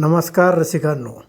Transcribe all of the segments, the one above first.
नमस्कार रसिकांनो.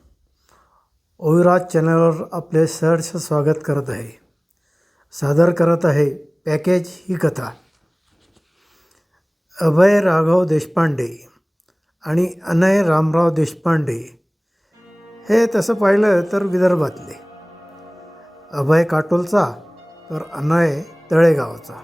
ओविराज चॅनलवर आपले सहर्ष स्वागत करत आहे. सादर करत आहे पॅकेज ही कथा. अभय राघव देशपांडे आणि अनय रामराव देशपांडे हे तसं पाहिलं तर विदर्भातले. अभय काटोलचा तर अनय तळेगावचा.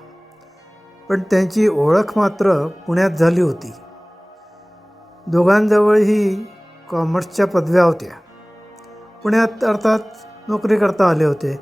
पण त्यांची ओळख मात्र पुण्यात झाली होती. दोघांजवळही कॉमर्सच्या पदव्या होत्या. पुण्यात अर्थात नोकरी करता आले होते.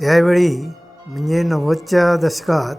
त्यावेळी म्हणजे नव्वदच्या दशकात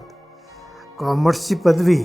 कॉमर्सची पदवी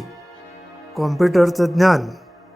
कॉम्प्युटरचं ज्ञान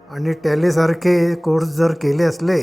आणि टॅलीसारखे कोर्स जर केले असले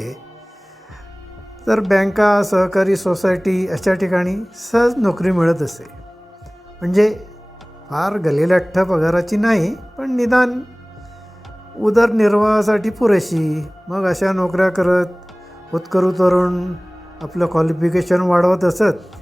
तर बँका सहकारी सोसायटी अशा ठिकाणी सहज नोकरी मिळत असे. म्हणजे फार गलेलठ्ठ पगाराची नाही पण निदान उदरनिर्वाहासाठी पुरेशी. मग अशा नोकऱ्या करत होतकरू तरुण आपलं क्वालिफिकेशन वाढवत असत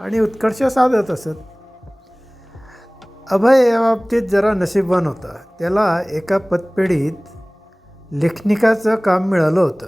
आणि उत्कर्ष साधत असत. अभय या बाबतीत जरा नशीबवान होता. त्याला एका पतपेढीत लेखनिकाचं काम मिळालं होतं.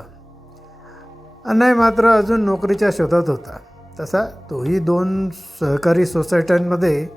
अनय मात्र अजून नोकरीच्या शोधात होता. तसा तोही दोन सहकारी सोसायट्यांमध्ये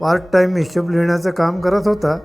पार्ट टाईम हिशोब लिहिण्याचं काम करत होता.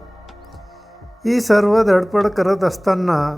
ही सर्व धडपड करत असताना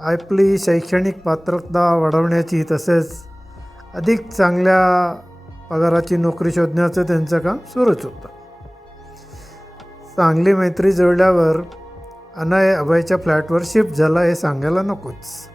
आपली शैक्षणिक पात्रता वाढवण्याची तसेच अधिक चांगल्या पगाराची नोकरी शोधण्याचं त्यांचं काम सुरूच होतं. चांगली मैत्री जुळल्यावर अनय अभयच्या फ्लॅटवर शिफ्ट झाला हे सांगायला नकोच.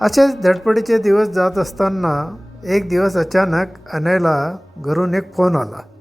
असेच धडपडीचे दिवस जात असताना एक दिवस अचानक अनयला घरून एक फोन आला.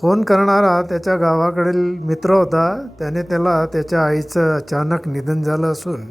फोन करणारा त्याच्या गावाकडील मित्र होता. त्याने त्याला त्याच्या आईचं अचानक निधन झालं असून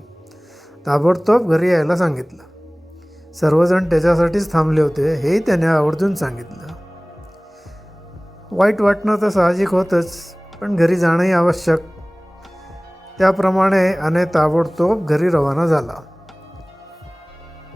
ताबडतोब घरी यायला सांगितलं. सर्वजण त्याच्यासाठीच थांबले होते हेही त्याने आवर्जून सांगितलं. वाईट वाटणं तर साहजिक होतंच पण घरी जाणंही आवश्यक. त्याप्रमाणे अने ताबडतोब घरी रवाना झाला.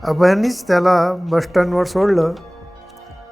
अभयानीच त्याला बसस्टँडवर सोडलं.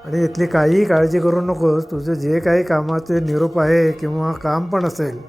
आणि इथली काहीही काळजी करू नकोस. तुझं जे काही कामाचे निरोप आहे किंवा काम पण असेल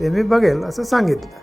ते मी बघेल असं सांगितलं.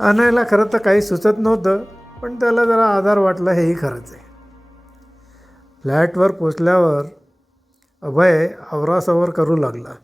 आणायला खरं तर काही सुचत नव्हतं पण त्याला जरा आधार वाटला हेही खरंच आहे. फ्लॅटवर पोचल्यावर अभय आवरासवर करू लागला.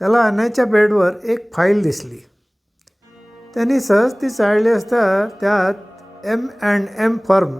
त्याला आणायच्या बेडवर एक फाईल दिसली. त्यांनी सहज ती चाळली असता त्यात एम अँड एम फर्म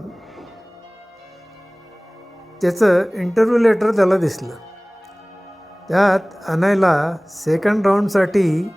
त्याचं इंटरव्ह्यू लेटर त्याला दिसलं. त्यात अनायला सेकंड राऊंडसाठी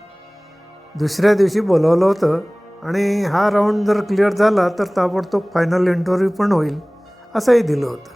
दुसऱ्या दिवशी बोलावलं होतं आणि हा राऊंड जर क्लिअर झाला तर ताबडतोब फायनल इंटरव्ह्यू पण होईल असंही दिलं होतं.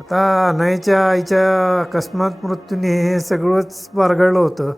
आता अनयच्या आईच्या अकस्मात मृत्यूने हे सगळंच बारगळलं होतं.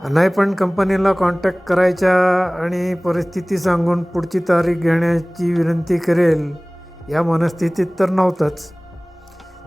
अनाय पण कंपनीला कॉन्टॅक्ट करायच्या आणि परिस्थिती सांगून पुढची तारीख घेण्याची विनंती करेल. या मनस्थितीत तर नव्हतंच.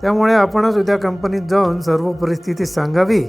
त्यामुळे आपणच उद्या कंपनीत जाऊन सर्व परिस्थिती सांगावी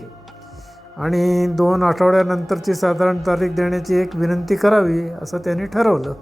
आणि दोन आठवड्यानंतरची साधारण तारीख देण्याची एक विनंती करावी असं त्यांनी ठरवलं.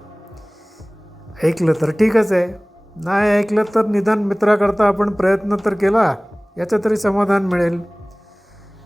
ऐकलं तर ठीकच आहे. नाही ऐकलं तर निदान मित्राकरता आपण प्रयत्न तर केला याचं तरी समाधान मिळेल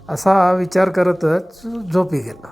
असा विचार करतच झोपी गेला.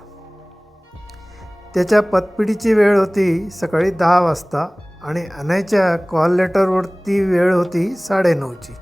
त्याच्या पतपिढीची वेळ होती सकाळी दहा वाजता. आणि आणायच्या कॉल लेटरवरती वेळ होती साडेनऊची.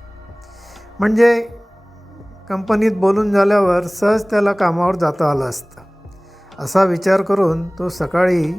म्हणजे कंपनीत बोलून झाल्यावर सहज त्याला कामावर जाता आलं असतं. असा विचार करून तो सकाळी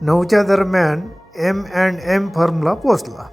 नऊच्या दरम्यान एम अँड एम फर्मला पोचला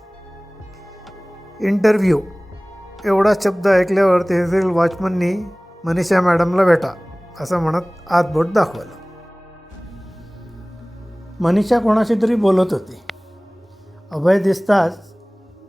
इंटरव्ह्यू. एवढा शब्द ऐकल्यावर तेथील वॉचमननी मनीषा मॅडमला भेटा असं म्हणत आतबोट दाखवलं. मनीषा कोणाशी तरी बोलत होती. अभय दिसताच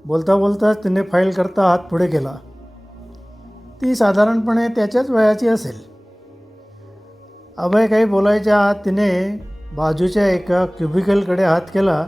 बोलता बोलताच तिने फाईल करता हात पुढे केला. ती साधारणपणे त्याच्याच वयाची असेल. अभय काही बोलायच्या आत तिने बाजूच्या एका क्युबिकलकडे हात केला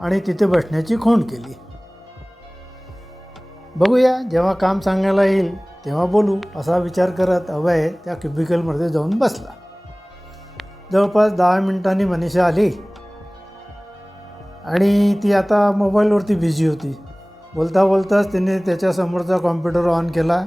आणि तिथे बसण्याची खूण केली. बघूया जेव्हा काम सांगायला येईल तेव्हा बोलू असा विचार करत अभय त्या क्युबिकलमध्ये जाऊन बसला. जवळपास दहा मिनिटांनी मनीषा आली. आणि ती आता मोबाईलवरती बिझी होती. बोलता बोलताच तिने त्याच्यासमोरचा कॉम्प्युटर ऑन केला.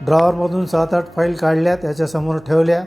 ड्रॉवरमधून सात आठ फाईल काढल्या त्याच्यासमोर ठेवल्या.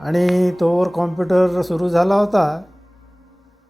आणि तोवर कॉम्प्युटर सुरू झाला होता.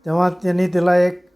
तेव्हा त्यांनी तिला एक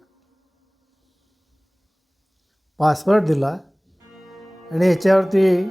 पासवर्ड दिला. आणि याच्यावरती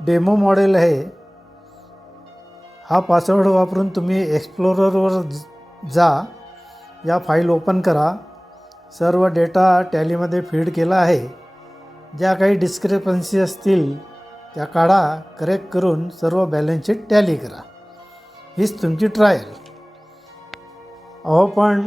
डेमो मॉडेल आहे. हा पासवर्ड वापरून तुम्ही एक्सप्लोररवर जा. या फाईल ओपन करा. सर्व डेटा टॅलीमध्ये फीड केला आहे. ज्या काही डिस्क्रिपन्सी असतील त्या काढा करेक्ट करून सर्व बॅलन्सशीट टॅली करा. हीच तुमची ट्रायल अहो पण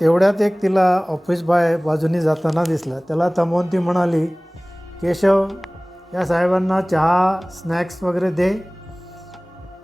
तेवढ्यात एक तिला ऑफिस बाय बाजूने जाताना दिसला. त्याला थांबवून ती म्हणाली केशव या साहेबांना चहा स्नॅक्स वगैरे दे.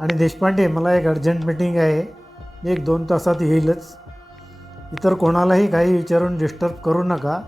आणि देशपांडे मला एक अर्जंट मीटिंग आहे. एक दोन तासात येईलच. इतर कोणालाही काही विचारून डिस्टर्ब करू नका.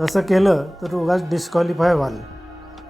तसं केलं तर उगाच डिस्क्वालिफाय व्हाल.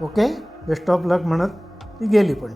ओके बेस्ट ऑफ लक म्हणत ती गेली पण.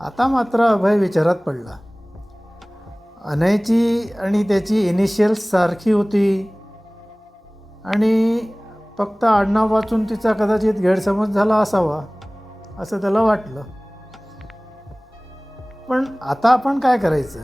आता मात्र अभय विचारात पडला. अनयची आणि त्याची इनिशियल्स सारखी होती. आणि फक्त आडनाव वाचून तिचा कदाचित गैरसमज झाला असावा असं त्याला वाटलं. पण आता आपण काय करायचं?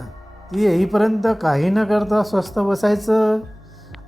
ती येईपर्यंत काही न करता स्वस्त बसायचं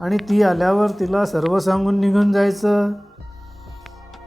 आणि ती आल्यावर तिला सर्व सांगून निघून जायचं.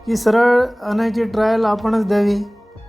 की सरळ आणायची ट्रायल आपणच द्यावी.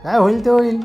काय होईल ते होईल.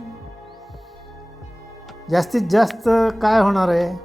जास्तीत जास्त काय होणार आहे?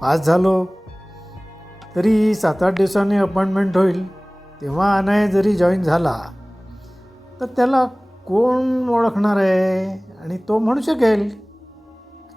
पास झालो तरी सात आठ दिवसांनी अपॉइंटमेंट होईल. तेव्हा अनय जरी जॉईन झाला तर त्याला कोण ओळखणार आहे? आणि तो म्हणू शकेल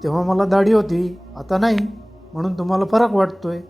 तेव्हा मला दाढी होती आता नाही म्हणून तुम्हाला फरक वाटतोय.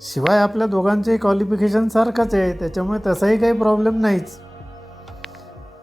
शिवाय आपल्या दोघांचंही क्वालिफिकेशन सारखंच आहे त्याच्यामुळे तसाही काही प्रॉब्लेम नाहीच.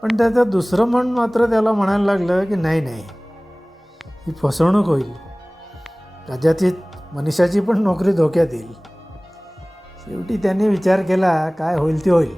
पण त्याचं दुसरं म्हण मात्र त्याला म्हणायला लागलं की नाही नाही ही फसवणूक होईल. कदाचित मनीषाची पण नोकरी धोक्यात येईल. शेवटी त्यांनी विचार केला काय होईल ते होईल.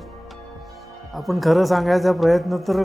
आपण खरं सांगायचा प्रयत्न तर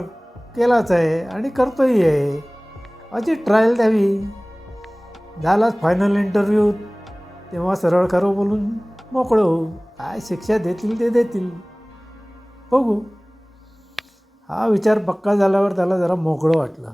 केलाच आहे आणि करतोही आहे. अशी ट्रायल द्यावी. झालाच फायनल इंटरव्ह्यू तेव्हा सरळ खरं बोलून मोकळं होऊ. काय शिक्षा देतील ते देतील. बघू. हा विचार पक्का झाल्यावर त्याला जरा मोकळं वाटलं.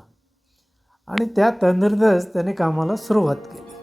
आणि त्या तंद्रीतच त्याने कामाला सुरुवात केली.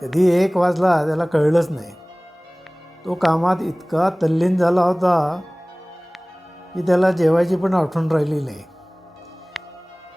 कधी एक वाजला त्याला कळलंच नाही. तो कामात इतका तल्लीन झाला होता. की त्याला जेवायची पण आठवण राहिली नाही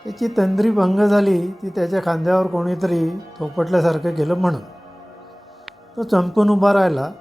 त्याची तंद्री भंग झाली ती त्याच्या खांद्यावर कोणीतरी थोपटल्यासारखं केलं म्हणून. तो चमकून उभा राहिला.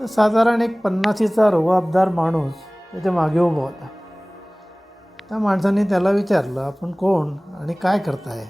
तर साधारण एक पन्नासीचा रुबाबदार माणूस त्याच्यामागे उभा होता. त्या माणसाने त्याला विचारलं आपण कोण आणि काय करताय?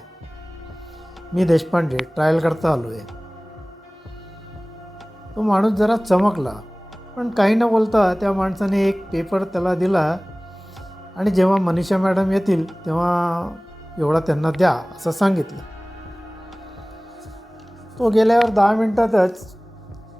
मी देशपांडे ट्रायल करता आलो आहे तो माणूस जरा चमकला. पण काही न बोलता त्या माणसाने एक पेपर त्याला दिला. आणि जेव्हा मनीषा मॅडम येतील तेव्हा एवढा त्यांना द्या असं सांगितलं. तो गेल्यावर दहा मिनटातच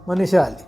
मनीषा आली.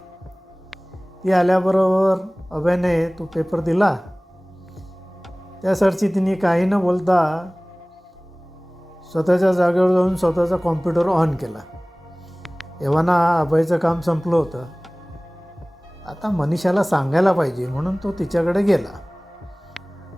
ती आल्याबरोबर अभयने तो पेपर दिला. त्या सरची तिने काही न बोलता स्वतःच्या जागेवर जाऊन स्वतःचा कॉम्प्युटर ऑन केला. एव्हाना अभयचं काम संपलं होतं. आता मनीषाला सांगायला पाहिजे म्हणून तो तिच्याकडे गेला.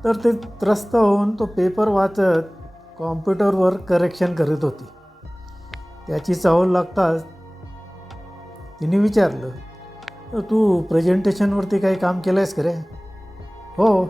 तर ते त्रस्त होऊन तो पेपर वाचत कॉम्प्युटरवर करेक्शन करीत होती. त्याची चावल लागताच तिने विचारलं तू प्रेझेंटेशनवरती काही काम केलं आहेस का रे? हो.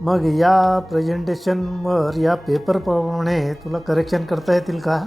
मग या प्रेझेंटेशनवर या पेपरप्रमाणे तुला करेक्शन करता येतील का?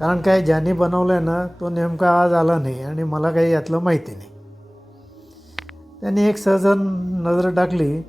कारण काय ज्याने बनवलं आहे ना तो नेमका आज आला नाही आणि मला काही यातलं माहिती नाही. त्यांनी एक सहजन नजर टाकली.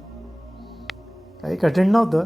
काही कठीण नव्हतं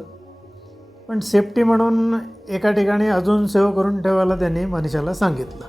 पण सेफ्टी म्हणून एका ठिकाणी अजून सेव करून ठेवायला त्यांनी मनीषाला सांगितलं.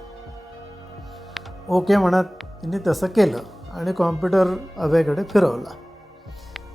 ओके म्हणत तिने तसं केलं आणि कॉम्प्युटर अभयकडे फिरवला.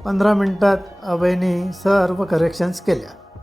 पंधरा मिनटात अभयने सर्व करेक्शन्स केल्या.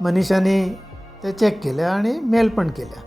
मनीषाने ते चेक केल्या आणि मेल पण केल्या.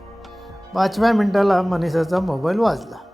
पाचव्या मिनटाला मनीषाचा मोबाईल वाजला.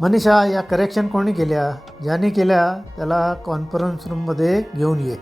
मनीषा या करेक्शन कोणी केल्या? ज्याने केल्या त्याला कॉन्फरन्स रूममध्ये घेऊन ये.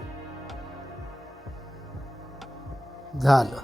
झालं.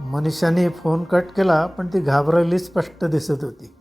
मनीषाने फोन कट केला पण ती घाबरलेली स्पष्ट दिसत होती.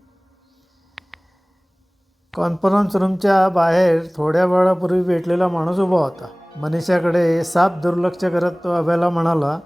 कॉन्फरन्स रूमच्या बाहेर थोड्या वेळापूर्वी भेटलेला माणूस उभा होता. मनीषाकडे साफ दुर्लक्ष करत तो अभ्याला म्हणाला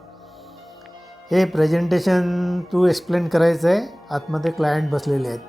हे प्रेझेंटेशन तू एक्सप्लेन करायचं आहे आतमध्ये क्लायंट बसलेले आहेत.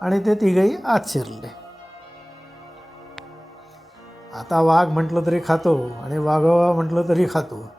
आणि ते तिघही आत शिरले. आता वाघ म्हटलं तरी खातो आणि वाघवा म्हटलं तरी खातो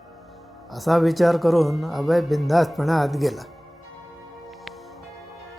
असा विचार करून अभय बिंदास्तपणे आत गेला.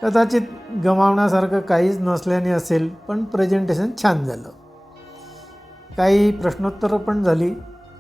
कदाचित गमावण्यासारखं काहीच नसल्याने असेल पण प्रेझेंटेशन छान झालं. काही प्रश्नोत्तरं पण झाली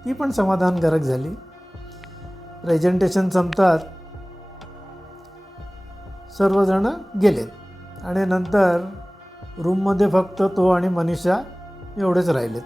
ती पण समाधानकारक झाली. प्रेझेंटेशन संपतात सर्वजण गेलेत. आणि नंतर रूममध्ये फक्त तो आणि मनीषा एवढेच राहिलेत.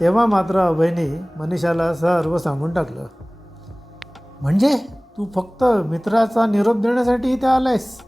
तेव्हा मात्र अभयनी मनीषाला सर्व सांगून टाकलं. म्हणजे तू फक्त मित्राचा निरोप देण्यासाठी इथे आलायस?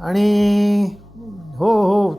आणि हो हो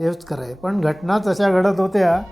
हेच खरं आहे. पण घटनाच अशा घडत होत्या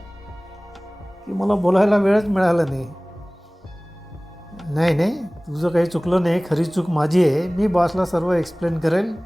की मला बोलायला वेळच मिळाला नाही. नाही नाही. तुझं काही चुकलं नाही खरी चूक माझी आहे. मी बॉसला सर्व एक्सप्लेन करेन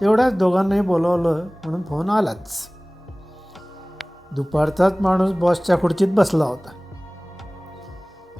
तेवढ्याच दोघांनाही बोलवलं म्हणून फोन आलाच. दुपारचाच माणूस बॉसच्या खुर्चीत बसला होता.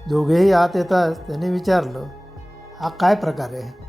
दोघेही आत येताच त्याने विचारलं हा काय प्रकार आहे?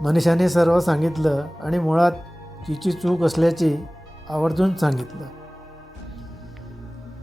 मनीषाने सर्व सांगितलं आणि मुळात तिची चूक असल्याची आवर्जून सांगितलं.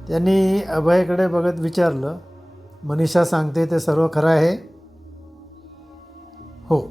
त्यांनी अभयकडे बघत विचारलं मनीषा सांगते ते सर्व खरं आहे. हो.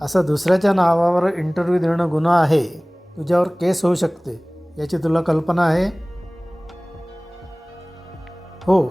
असं दुसऱ्याच्या नावावर इंटरव्ह्यू देणं गुन्हा आहे. तुझ्यावर केस होऊ शकते. याची तुला कल्पना आहे? हो.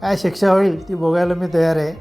काय शिक्षा होईल ती बघायला मी तयार आहे.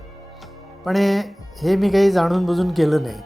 पण हे हे मी काही जाणून बुजून केलं नाही.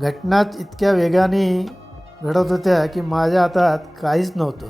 घटनाच इतक्या वेगाने घडत होत्या की माझ्या हातात काहीच नव्हतं.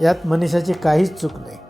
यात मनीषाची काहीच चूक नाही.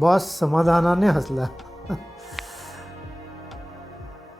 बॉस समाधानाने हसला.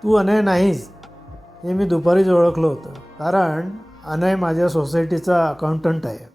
तू अनय नाहीस हे मी दुपारीच ओळखलं होतं कारण अनय माझ्या सोसायटीचा अकाउंटंट आहे.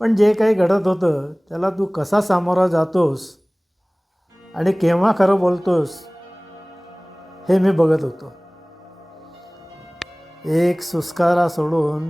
पण जे काही घडत होतं त्याला तू कसा सामोरा जातोस आणि केव्हा खरं बोलतोस हे मी बघत होतो. एक सुस्कारा सोडून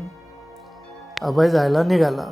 अभय जायला निघाला.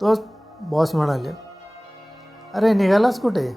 तोच बॉस म्हणाले अरे निघालास कुठे?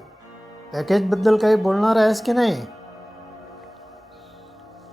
पॅकेजबद्दल काही बोलणार आहेस की नाही?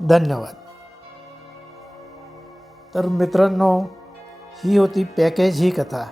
धन्यवाद. तर मित्रांनो ही होती पॅकेज ही कथा.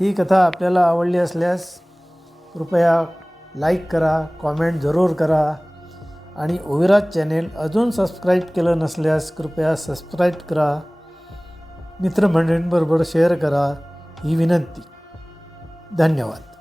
ही कथा आपल्याला आवडली असल्यास कृपया लाईक करा कॉमेंट जरूर करा आणि ओविराज चॅनेल अजून सबस्क्राईब केलं नसल्यास कृपया सबस्क्राईब करा. मित्रमंडळींबरोबर शेअर करा ही विनंती. धन्यवाद.